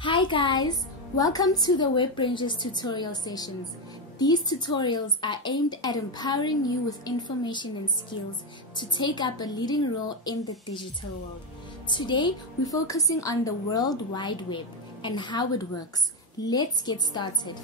Hi guys, welcome to the Web Rangers tutorial sessions. These tutorials are aimed at empowering you with information and skills to take up a leading role in the digital world. Today, we're focusing on the World Wide Web and how it works. Let's get started.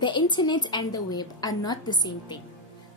The internet and the web are not the same thing.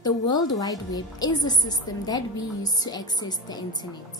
The World Wide Web is a system that we use to access the internet.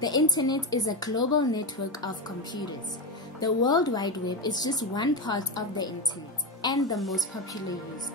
The internet is a global network of computers. The World Wide Web is just one part of the internet and the most popular used.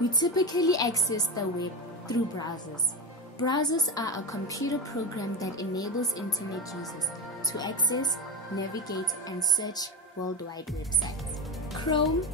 We typically access the web through browsers. Browsers are a computer program that enables internet users to access, navigate, and search worldwide websites. Chrome,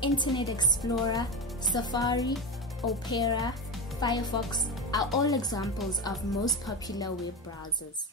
Internet Explorer, Safari, Opera, Firefox are all examples of most popular web browsers.